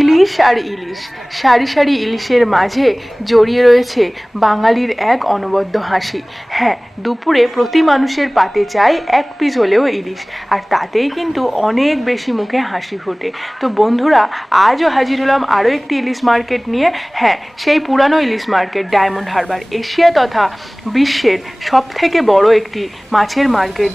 ইলিশ আর ইলিশ। সারি সারি ইলিশের মাঝে জড়িয়ে রয়েছে বাঙালির এক অনবদ্য হাসি। হ্যাঁ দুপুরে প্রতি মানুষের পাতে চাই এক পিস হলেও ইলিশ, আর তাতেই কিন্তু অনেক বেশি মুখে হাসি ফোটে। তো বন্ধুরা, আজও হাজির হলাম আরও একটি ইলিশ মার্কেট নিয়ে। হ্যাঁ সেই পুরানো ইলিশ মার্কেট, ডায়মন্ড হারবার। এশিয়া তথা বিশ্বের সব থেকে বড় একটি মাছের মার্কেট,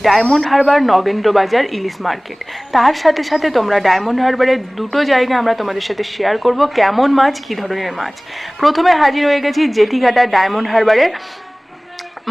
ডায়মন্ড হারবার নগেন্দ্র বাজার ইলিশ মার্কেট। তার সাথে সাথে তোমরা ডায়মন্ড হারবারের দুটো জায়গা আমরা তোমাদের সাথে শেয়ার করব কেমন মাছ, কী ধরনের মাছ। প্রথমে হাজির হয়ে গেছি জেঠিঘাটা ডায়মন্ড হারবারের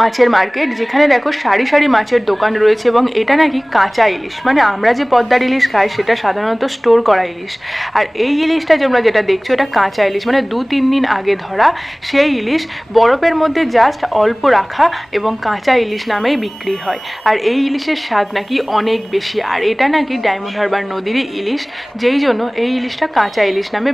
মাছের মার্কেট, যেখানে দেখো সারি সারি মাছের দোকান রয়েছে এবং এটা নাকি কাঁচা ইলিশ। মানে আমরা যে পদ্মার ইলিশ খাই, সেটা সাধারণত স্টোর করা ইলিশ। আর এই ইলিশটা তোমরা যেটা দেখছ, এটা কাঁচা ইলিশ। মানে দু তিন দিন আগে ধরা সেই ইলিশ বরফের মধ্যে জাস্ট অল্প রাখা এবং কাঁচা ইলিশ নামেই বিক্রি হয়। আর এই ইলিশের স্বাদ নাকি অনেক বেশি। আর এটা নাকি ডায়মন্ড হারবার নদীরই ইলিশ, যেই জন্য এই ইলিশটা কাঁচা ইলিশ নামে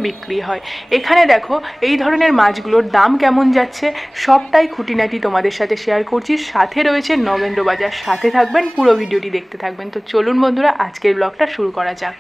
বিক্রি হয়। এখানে দেখো এই ধরনের মাছগুলোর দাম কেমন যাচ্ছে, সবটাই খুঁটিনাটি তোমাদের সাথে শেয়ার করছি। সাথে রয়েছে নগেন্দ্র বাজার সাথে থাকবেন, পুরো ভিডিওটি দেখতে থাকবেন। তো চলুন বন্ধুরা, আজকের ব্লগটা শুরু করা যাক।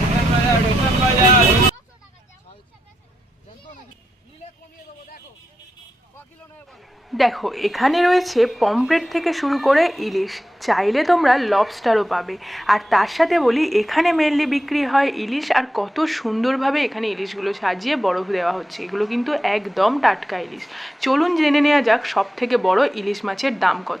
দেখো এখানে রয়েছে পমফ্রেট থেকে শুরু করে ইলিশ। চাইলে তোমরা লবস্টারও পাবে। আর তার সাথে বলি এখানে মেনলি বিক্রি হয় ইলিশ আর কত সুন্দরভাবে এখানে ইলিশগুলো সাজিয়ে বরফ দেওয়া হচ্ছে। এগুলো কিন্তু একদম টাটকা ইলিশ। চলুন জেনে নেওয়া যাক সব থেকে বড় ইলিশ মাছের দাম কত।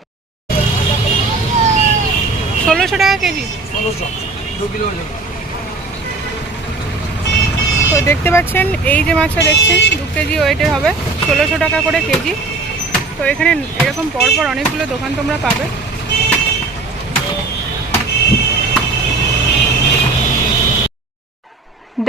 ষোলোশো টাকা কেজি। তো দেখতে পাচ্ছেন এই যে মাছটা দেখছেন দু কেজি ওয়েটের হবে। ষোলোশো টাকা করে কেজি। তো এখানে এরকম পরপর অনেকগুলো দোকান তোমরা পাবে।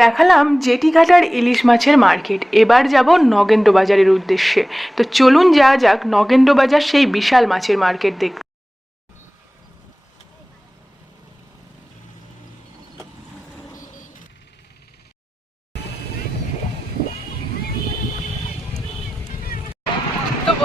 দেখালাম জেটিঘাটার ইলিশ মাছের মার্কেট। এবার যাব নগেন্দ্র বাজারের উদ্দেশ্যে। তো চলুন যাওয়া যাক নগেন্দ্র বাজার সেই বিশাল মাছের মার্কেট দেখতে।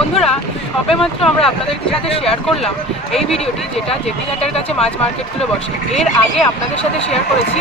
বন্ধুরা, সবে মাত্র আমরা আপনাদের সাথে শেয়ার করলাম এই ভিডিওটি যেটা জেটিঘাটের কাছে মাছ মার্কেটগুলো বসে। এর আগে আপনাদের সাথে শেয়ার করেছি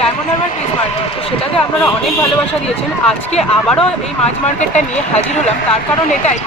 ডায়মন্ড হারবার ফিশ মার্কেট তো সেটাতে আপনারা অনেক ভালোবাসা দিয়েছেন। আজকে আবারও এই মাছ মার্কেটটা নিয়ে হাজির হলাম। তার কারণ এটাই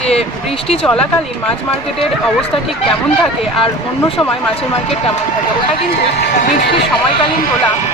যে বৃষ্টি চলাকালীন মাছ মার্কেটের অবস্থা ঠিক কেমন থাকে আর অন্য সময় মাছের মার্কেট কেমন থাকে, ওটা কিন্তু বৃষ্টির সময়কালীন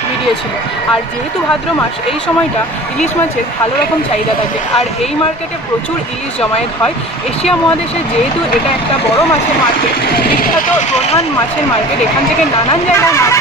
ভিডিও ছিল। আর যেহেতু ভাদ্র মাস, এই সময়টা ইলিশ মাছের ভালো রকম চাহিদা থাকে। আর এই মার্কেটে প্রচুর ইলিশ জমায়েত হয়। এশিয়া মহাদেশে যেহেতু এটা একটা বড় মাছের মার্কেট, বিখ্যাত প্রধান মাছের মার্কেট, এখান থেকে নানান জায়গায় মাছ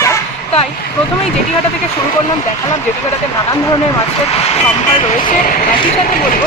তাই প্রথমেই জেটিঘাটা থেকে শুরু করলাম, দেখালাম জেটিঘাটাতে নানান ধরনের মাছের সম্ভার রয়েছে। একই সাথে বলব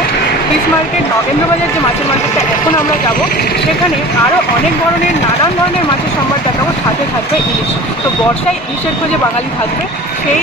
ফিশ মার্কেট নগেন্দ্রবাজার যে মাছের মার্কেটটা এখন আমরা যাব, সেখানে আরও অনেক ধরনের, নানান ধরনের মাছের সম্ভার দেখাবো, সাথে থাকবে ইলিশ। তো বর্ষায় ইলিশের খোঁজে বাঙালি থাকবে, সেই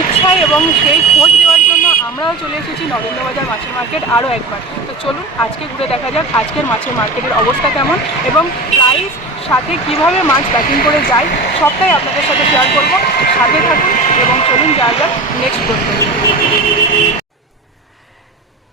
ইচ্ছায় এবং সেই খোঁজ দেওয়ার জন্য আমরাও চলে এসেছি নগেন্দ্রবাজার মাছের মার্কেট আরও একবার। তো চলুন, আজকে ঘুরে দেখা যাক আজকের মাছের মার্কেটের অবস্থা কেমন এবং প্রাইস সাথে কীভাবে মাছ প্যাকিং করে যায় সবটাই আপনাদের সাথে শেয়ার করব। সাথে থাকুন এবং চলুন যা যাক নেক্সট করতে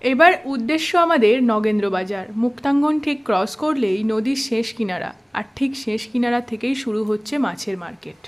এবার উদ্দেশ্য আমাদের নগেন্দ্র বাজার। মুক্তাঙ্গন ঠিক ক্রস করলেই নদীর শেষ কিনারা, আর ঠিক শেষ কিনারা থেকেই শুরু হচ্ছে মাছের মার্কেট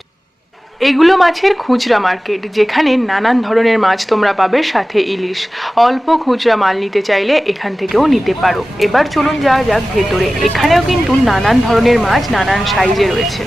এগুলো মাছের খুচরা মার্কেট যেখানে নানান ধরনের মাছ তোমরা পাবে সাথে ইলিশ। অল্প খুচরা মাল নিতে চাইলে এখান থেকেও নিতে পারো। এবার চলুন যাওয়া যাক ভেতরে। এখানেও কিন্তু নানান ধরনের মাছ নানান সাইজে রয়েছে।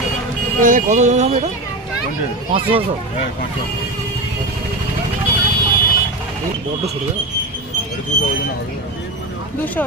না দুশো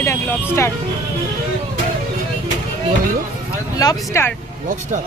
এই দেখ লবস্টার লবস্টার লবস্টার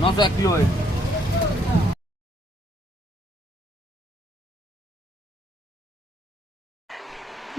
নশো এক কিলো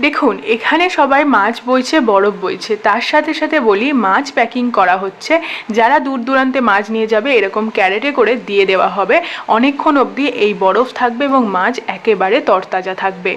দেখুন, এখানে সবাই মাছ বইছে, বরফ বইছে। তার সাথে সাথে বলি, মাছ প্যাকিং করা হচ্ছে। যারা দূর দূরান্তে মাছ নিয়ে যাবে, এরকম ক্যারেটে করে দিয়ে দেওয়া হবে। অনেকক্ষণ অবধি এই বরফ থাকবে এবং মাছ একেবারে তরতাজা থাকবে।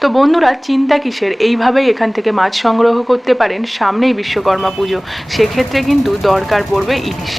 তো বন্ধুরা, চিন্তা কিসের? এইভাবেই এখান থেকে মাছ সংগ্রহ করতে পারেন সামনেই বিশ্বকর্মা পুজো। সেক্ষেত্রে কিন্তু দরকার পড়বে ইলিশ।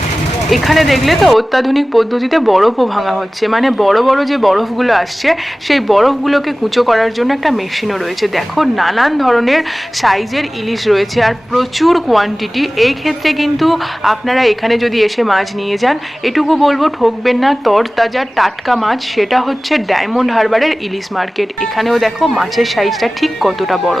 এখানে দেখলে তো অত্যাধুনিক পদ্ধতিতে বরফও ভাঙা হচ্ছে। মানে বড় বড় যে বরফগুলো আসছে, সেই বরফগুলোকে কুচো করার জন্য একটা মেশিনও রয়েছে। দেখো, নানান ধরনের সাইজের ইলিশ রয়েছে আর প্রচুর কোয়ান্টিটি এই ক্ষেত্রে কিন্তু আপনারা এখানে যদি এসে মাছ নিয়ে যান, এটুকু বলব ঠকবেন না। তরতাজা টাটকা মাছ, সেটা হচ্ছে ডায়মন্ড হারবারের ইলিশ মার্কেট। এখানেও দেখো মাছের সাইজটা ঠিক কতটা বড়।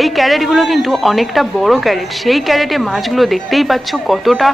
এই ক্যারেটগুলো কিন্তু অনেকটা বড় ক্যারেট। সেই ক্যারেটে মাছগুলো দেখতেই পাচ্ছ কতটা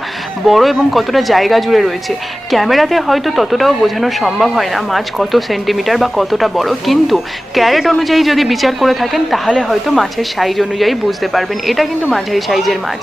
বড় এবং কতটা জায়গা জুড়ে রয়েছে। ক্যামেরাতে হয়তো ততটাও বোঝানো সম্ভব হয় না মাছ কত সেন্টিমিটার বা কতটা বড়, কিন্তু ক্যারেট অনুযায়ী যদি বিচার করে থাকেন, তাহলে হয়তো মাছের সাইজ অনুযায়ী বুঝতে পারবেন। এটা কিন্তু মাঝারি সাইজের মাছ।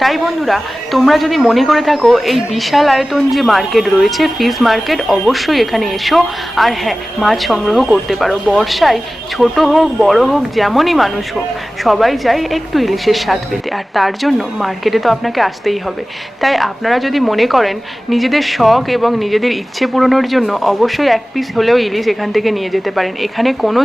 তাই বন্ধুরা, তোমরা যদি মনে করে থাকো, এই বিশাল আয়তন যে মার্কেট রয়েছে ফিশ মার্কেট, অবশ্যই এখানে এসো। আর হ্যাঁ মাছ সংগ্রহ করতে পারো। বর্ষায় ছোট হোক, বড় হোক, যেমনই মানুষ হোক, সবাই চায় একটু ইলিশের স্বাদ পেতে। আর তার জন্য মার্কেটে তো আপনাকে আসতেই হবে। তাই আপনারা যদি মনে করেন, নিজেদের শখ এবং নিজেদের ইচ্ছে পূরণের জন্য অবশ্যই এক পিস হলেও ইলিশ এখান থেকে নিয়ে যেতে পারেন। এখানে কোনো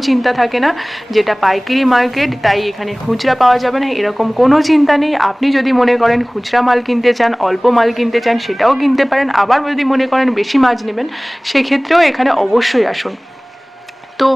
চিন্তা থাকে না, যেটা পাইকারি মার্কেট, তাই এখানে খুচরা পাওয়া যাবে না, এরকম কোনো চিন্তা নেই। আপনি যদি মনে করেন, খুচরা মাল কিনতে চান, অল্প মাল কিনতে চান, সেটাও কিনতে পারেন। আবার যদি মনে করেন বেশি মাছ নেবেন, সেক্ষেত্রেও এখানে অবশ্যই আসুন। তো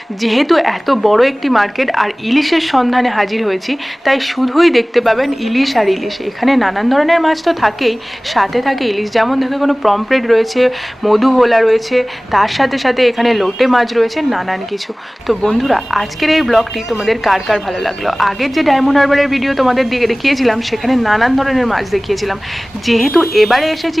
যেহেতু এত বড় একটি মার্কেট আর ইলিশের সন্ধানে হাজির হয়েছি, তাই শুধুই দেখতে পাবেন ইলিশ আর ইলিশ। এখানে নানান ধরনের মাছ তো থাকেই, সাথে থাকে ইলিশ। যেমন দেখো কোনো পমপ্লেট রয়েছে, মধু মধুভোলা রয়েছে, তার সাথে সাথে এখানে লোটে মাছ রয়েছে, নানান কিছু। তো বন্ধুরা, আজকের এই ব্লগটি তোমাদের কার কার ভালো লাগল? আগের যে ডায়মন্ড হারবারের ভিডিও তোমাদের দিকে দেখিয়েছিলাম, সেখানে নানান ধরনের মাছ দেখিয়েছিলাম। যেহেতু এবারে এসেছি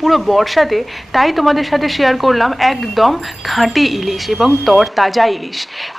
পুরো বর্ষাতে, তাই তোমাদের সাথে শেয়ার করলাম একদম খাঁটি ইলিশ এবং তর তাজা ইলিশ।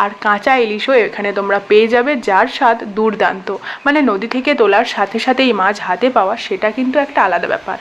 আর কাঁচা ইলিশও এখানে তোমরা পেয়ে যাবে, যার স্বাদ দুর্দান্ত। মানে নদী থেকে তোলার সাথে সাথেই মাছ হাতে পাওয়া, সেটা কিন্তু একটা আলাদা ব্যাপার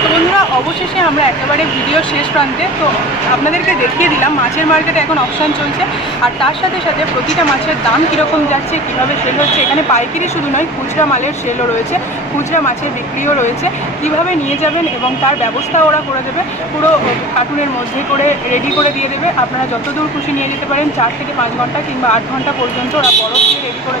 তো বন্ধুরা অবশেষে আমরা একেবারে ভিডিও শেষ প্রান্তে। তো আপনাদেরকে দেখিয়ে দিলাম, মাছের মার্কেটে এখন অপশান চলছে। আর তার সাথে সাথে প্রতিটা মাছের দাম কীরকম যাচ্ছে, কীভাবে সেল হচ্ছে, এখানে পাইকারি শুধু নয়, খুচরা মালের সেলও রয়েছে। খুচরা মাছের বিক্রিও রয়েছে। কীভাবে নিয়ে যাবেন এবং তার ব্যবস্থা ওরা করে দেবে, পুরো কার্টুনের মধ্যে করে রেডি করে দিয়ে দেবে। আপনারা যত দূর খুশি নিয়ে যেতে পারেন, চার থেকে পাঁচ ঘণ্টা কিংবা আট ঘণ্টা পর্যন্ত ওরা বরফ দিয়ে রেডি করে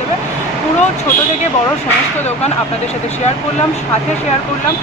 দেবে। পুরো ছোট থেকে বড় সমস্ত দোকান আপনাদের সাথে শেয়ার করলাম, সাথে শেয়ার করলাম।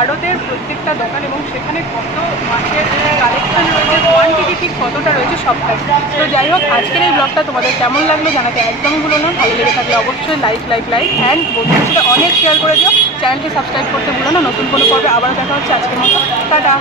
আড়তের প্রত্যেকটা দোকান এবং সেখানে কত মাছের কালেকশন রয়েছে কোয়ান্টিটি ঠিক কতটা রয়েছে সবটাই। তো যাই হোক, আজকের এই ব্লগটা তোমাদের কেমন লাগল জানাতে একদমই ভুলো না। ভালো লেগে থাকলে অবশ্যই লাইক লাইক লাইক অ্যান্ড বন্ধুদের সাথে অনেক শেয়ার করে দিও। চ্যানেলটি সাবস্ক্রাইব করতে ভুলো না। নতুন কোনো পর্বে আবার দেখা হচ্ছে আজকের মতো। টাটা!